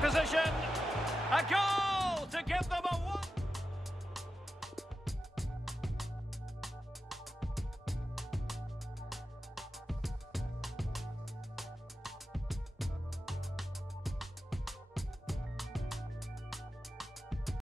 position. A goal!